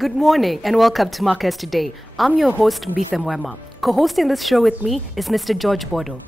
Good morning and welcome to Markets Today. I'm your host, Mbithe Muema. Co-hosting this show with me is Mr. George Bodo.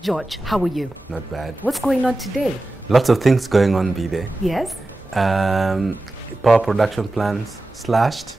George, how are you? Not bad. What's going on today? Lots of things going on, be there. Yes? Um, power production plans slashed.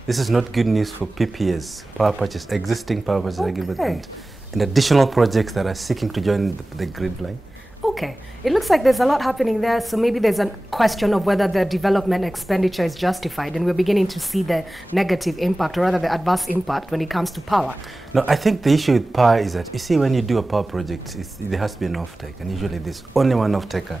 This is not good news for PPAs, power purchase, existing power purchase Okay. agreement, and, and additional projects that are seeking to join the, the grid line. Okay. It looks like there's a lot happening there, so maybe there's a question of whether the development expenditure is justified, and we're beginning to see the negative impact, or rather the adverse impact when it comes to power. No, I think the issue with power is that, you see, when you do a power project, there has to be an off-take, and usually there's only one off-taker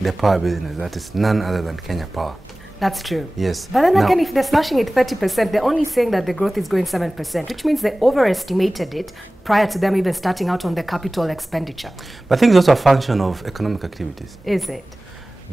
in the power business. That is none other than Kenya Power. That's true. Yes. But then Now- again, if they're slashing it 30%, they're only saying that the growth is going 7%, which means they overestimated it prior to them even starting out on the capital expenditure. But I think it's also a function of economic activities. Is it?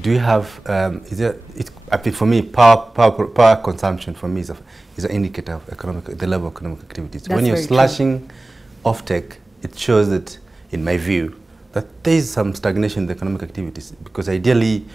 Do you have, um, is there, it, I think for me, power, power, power consumption for me is, a, is an indicator of economic, the level of economic activities. That's when you're slashing off-take, it shows that, in my view, that there is some stagnation in the economic activities because ideally,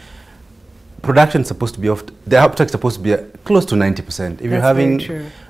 production is supposed to be off, the uptake is supposed to be close to 90%. If That's you're having,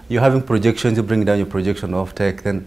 you're having projections, you bring down your projection of tech, then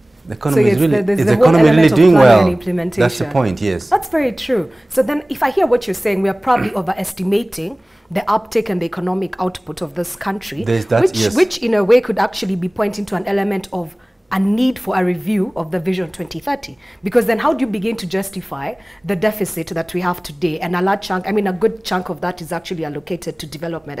the economy it's is really, the- is the economy really doing well? That's the point, yes. That's very true. So then if I hear what you're saying, we are probably overestimating the uptake and the economic output of this country, that, which, yes. which in a way could actually be pointing to an element of a need for a review of the Vision 2030. Because then how do you begin to justify the deficit that we have today? And a large chunk, I mean, a good chunk of that is actually allocated to development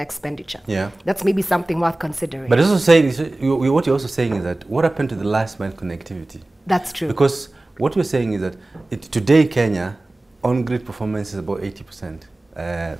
expenditure. Yeah. That's maybe something worth considering. But also saying, is- you- you- what you're also saying is that what happened to the last mile connectivity? That's true. Because what we're saying is that it, today Kenya, on-grid performance is about 80%. Uh,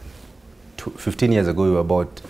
15 years ago, we were about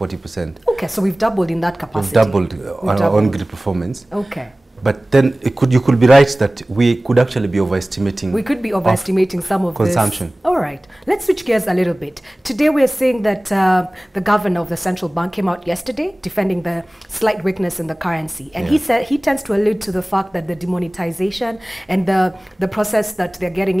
40%. okay, so we've doubled in that capacity. We've doubled We've on our doubled. on-grid performance. Okay. But then it could, you could be right that we could actually be overestimating. We could be of overestimating some of consumption. This. All right. Let's switch gears a little bit. Today we're seeing that uh, the governor of the central bank came out yesterday defending the slight weakness in the currency, and he said he tends to allude to the fact that the demonetization and the the process that they're getting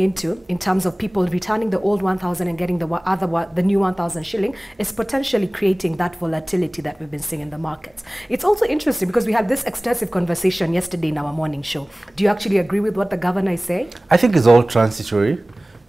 into in terms of people returning the old 1,000 and getting the other the new 1,000 shilling is potentially creating that volatility that we've been seeing in the markets. It's also interesting because we had this extensive conversation yesterday in our morning show. Do you actually agree with what the governor is saying? I think it's all transitory.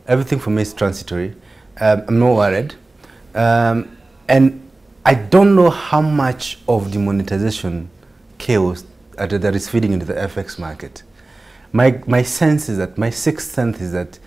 Everything for me is transitory. Um, I'm not worried. Um, and I don't know how much of the monetization chaos uh, that is feeding into the FX market. My, my sense is that, my sixth sense is that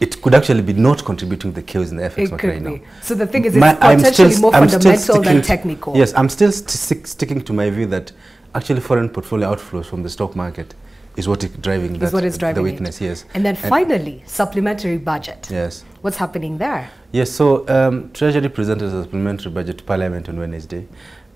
it could actually be not contributing to the chaos in the FX It market right be. now. So the thing is, it's My- I'm potentially still- more I'm fundamental than sticking to- technical. Yes, I'm still st sticking to my view that actually foreign portfolio outflows from the stock market is what is driving is that, what is driving the it. weakness. Yes, And then finally, supplementary budget. yes. What's happening there? Yes, so um, Treasury presented a supplementary budget to Parliament on Wednesday,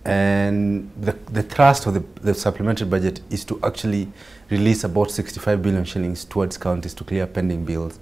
and the, the thrust of the, the supplementary budget is to actually release about 65 billion shillings towards counties to clear pending bills.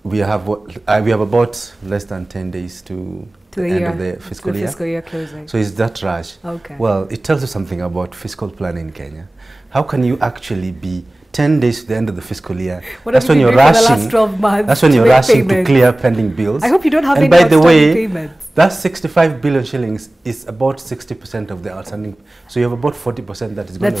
We have what, uh, we have about less than 10 days to, To the end year, of the fiscal the year. fiscal year closing. So is that rush? Okay. Well, it tells you something about fiscal planning in Kenya. How can you actually be 10 days to the end of the fiscal year? What that's you when you're rushing. last 12 months that's when to you're rushing to clear pending bills. I hope you don't have and any by the way, payments. that 65 billion shillings is about 60% of the outstanding. So you have about 40% that is going That's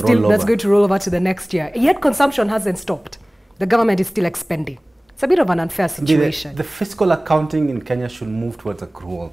to roll still over. that's going to roll over to the next year. Yet consumption hasn't stopped. The government is still expending. It's a bit of an unfair The- the- situation. The, fiscal accounting in Kenya should move towards accrual.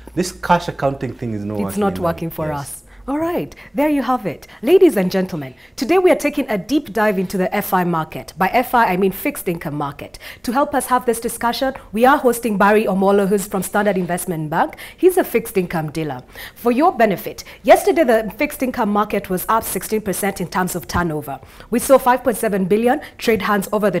This cash accounting thing is not it's working. not working for Yes. us. All right, there you have it. Ladies and gentlemen, today we are taking a deep dive into the FI market. By FI, I mean fixed income market. To help us have this discussion, we are hosting Barry Omolo, who's from Standard Investment Bank. He's a fixed income dealer. For your benefit, yesterday the fixed income market was up 16% in terms of turnover. We saw 5.7 billion trade hands over the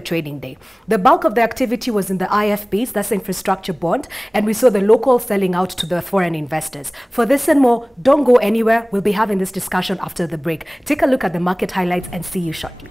trading day. The bulk of the activity was in the IFBs, that's infrastructure bond, and we saw the local selling out to the foreign investors. For this and more, don't go anywhere. We'll be having this discussion after the break. Take a look at the market highlights and see you shortly.